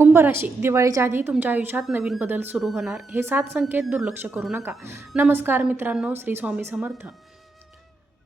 कुंभ राशी. दिवाळीच्या आधी तुमच्या आयुष्यात नवीन बदल सुरू होणार. हे सात संकेत दुर्लक्ष करू नका. नमस्कार मित्रांनो श्री स्वामी समर्थ.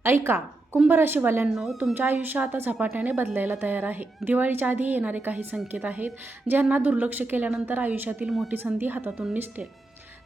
ऐका कुंभ राशीवाल्यांनो तुमच्या आयुष्य आता झपाट्याने बदलायला तयार आहे. दिवाळीच्या आधी येणारे काही संकेत आहेत ज्यांना दुर्लक्ष केल्यानंतर आयुष्यातील मोठी संधी हातातून निसटेल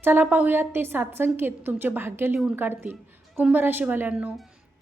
चला पाहूयात ते सात संकेत तुमचे भाग्य लिहून काढतील. कुंभ राशीवाल्यांनो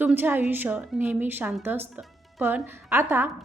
तुमचे आयुष्य नेहमी शांत असतं. पण आता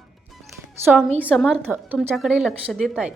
स्वामी समर्थ तुमच्याकडे लक्ष देत आहेत.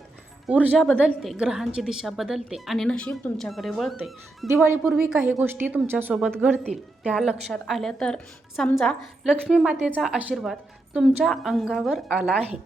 ऊर्जा बदलते ग्रहांची दिशा बदलते आणि नशीब तुमच्याकडे वळते. दिवाळीपूर्वी काही गोष्टी तुमच्यासोबत घडतील. त्या लक्षात आल्या तर समजा लक्ष्मी मातेचा आशीर्वाद तुमच्या अंगावर आला आहे.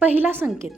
पहिला संकेत.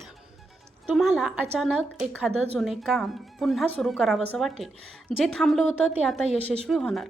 तुम्हाला अचानक एखादं जुने काम पुन्हा सुरू करावंसं वाटेल. जे थांबलं होतं ते आता यशस्वी होणार.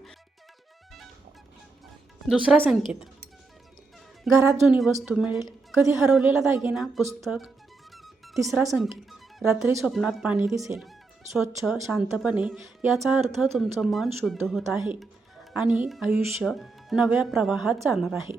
दुसरा संकेत. घरात जुनी वस्तू मिळेल. कधी हरवलेला दागिना पुस्तक. तिसरा संकेत रात्री स्वप्नात पाणी दिसेल. स्वच्छ शांतपणे याचा अर्थ तुमचं मन शुद्ध होत आहे आणि आयुष्य नव्या प्रवाहात जाणार आहे.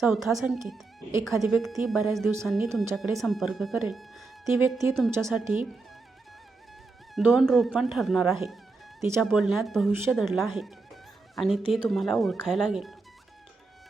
चौथा संकेत एखादी व्यक्ती बऱ्याच दिवसांनी तुमच्याकडे संपर्क करेल. ती व्यक्ती तुमच्यासाठी दोन रोपण ठरणार आहे. तिच्या बोलण्यात भविष्य दडलं आहे आणि ते तुम्हाला ओळखायला लागेल.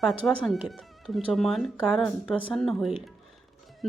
पाचवा संकेत. तुमचं मन कारण प्रसन्न होईल.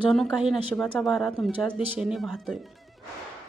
जणू काही नशिबाचा वारा तुमच्याच दिशेने वाहतोय.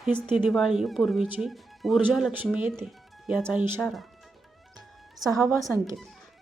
हीच ती दिवाळी पूर्वीची ऊर्जा लक्ष्मी येते याचा इशारा. सहावा संकेत.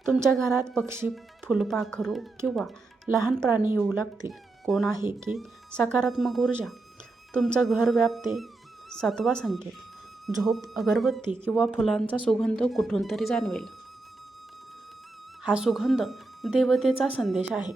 तुमच्या घरात पक्षी फुलपाखरू किंवा लहान प्राणी येऊ लागतील. कोण आहे की सकारात्मक ऊर्जा? तुमचं घर व्यापते. सातवा संकेत. झोप अगरबत्ती किंवा फुलांचा सुगंध कुठून तरी जाणवेल. हा सुगंध देवतेचा संदेश आहे.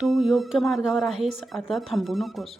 तू योग्य मार्गावर आहेस आता थांबू नकोस.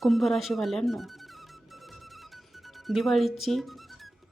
कुंभ राशीवाल्यांनो दिवाळीची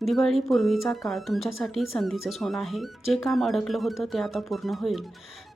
दिवाळीपूर्वीचा काळ तुमच्यासाठी संधीचं सोनं आहे. जे काम अडकलं होतं ते आता पूर्ण होईल.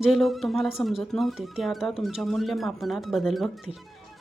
जे लोक तुम्हाला समजत नव्हते ते आता तुमच्या मूल्यमापनात बदल बघतील.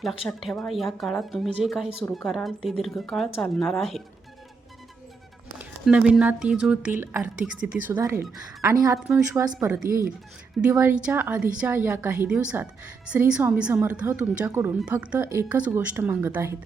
लक्षात ठेवा या काळात तुम्ही जे काही सुरू कराल ते दीर्घकाळ चालणार आहे. नवीन नाती जुळतील आर्थिक स्थिती सुधारेल आणि आत्मविश्वास परत येईल. दिवाळीच्या आधीच्या या काही दिवसात श्री स्वामी समर्थ तुमच्याकडून फक्त एकच गोष्ट मागत आहेत.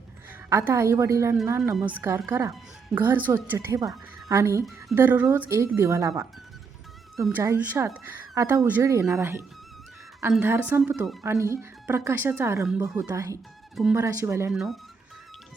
आता आईवडिलांना नमस्कार करा घर स्वच्छ ठेवा आणि दररोज एक दिवा लावा. तुमच्या आयुष्यात आता उजेड येणार आहे. अंधार संपतो आणि प्रकाशाचा आरंभ होत आहे. कुंभराशीवाल्यांनो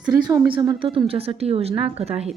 श्री स्वामी समर्थ तुमच्यासाठी योजना आखत आहेत.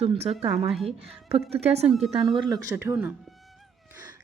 तुमचं काम आहे. फक्त त्या संकेतांवर लक्ष ठेवणं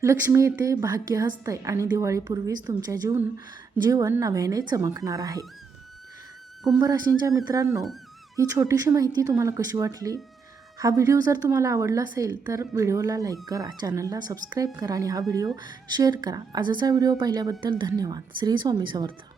लक्ष्मी येते भाग्य हसतंय आणि दिवाळीपूर्वीच तुमच्या जीवन जीवन नव्याने चमकणार आहे. कुंभराशींच्या मित्रांनो ही छोटीशी माहिती तुम्हाला कशी वाटली? हा व्हिडिओ जर तुम्हाला आवडला असेल तर व्हिडिओला लाईक करा चॅनलला सबस्क्राईब करा आणि हा व्हिडिओ शेअर करा. आजचा व्हिडिओ पाहिल्याबद्दल धन्यवाद. श्री स्वामी समर्थ.